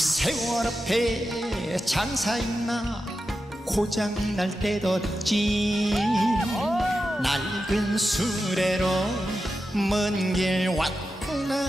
세월 앞에 장사 있나 고장 날 때도 없지. 낡은 수레로 먼 길 왔구나.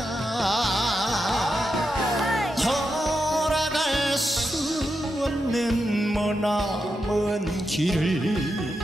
돌아갈 수 없는 머나먼 길을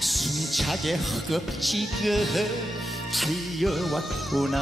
숨차게 허겁지겁 달려왔구나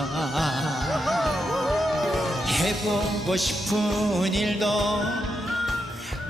해보고 싶은 일도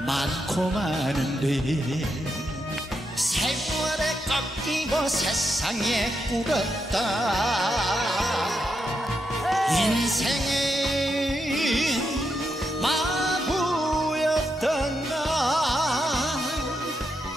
많고 많은데 세월에 꺾이고 세상에 꿇었다. 인생은 마부였던 나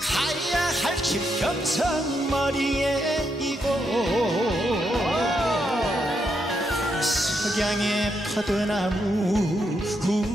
가야 할 지평선 머리에 이고 석양의 파도나무 후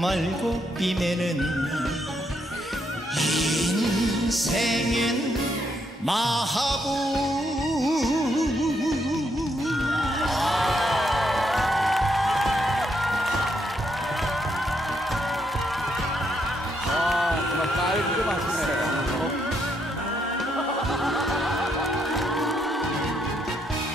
말고 빔에는 인생은 마하부 아.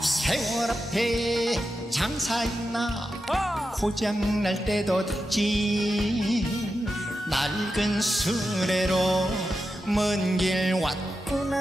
세월 앞에 장사 있나? 고장 날 때도 듣지. 낡은 수레로 먼 길 왔구나.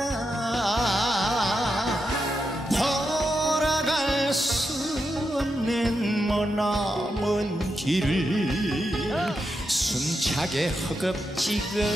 돌아갈 수 없는 머나먼 길을 숨차게 허겁지겁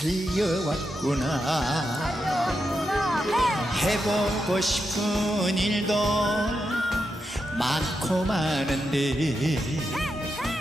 달려왔구나. 해보고 싶은 일도 많고 많은데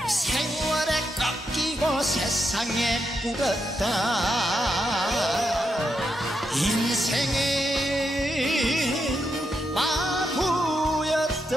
세월에 꺾이고 세상에 꿇었다. 인생은 마부였던가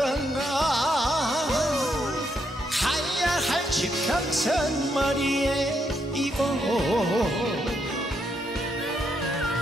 가야 할 지평선 머리에 이고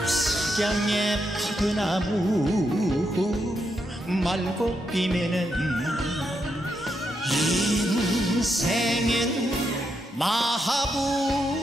석양의 파도나무 말고 비면은 인생은 마하부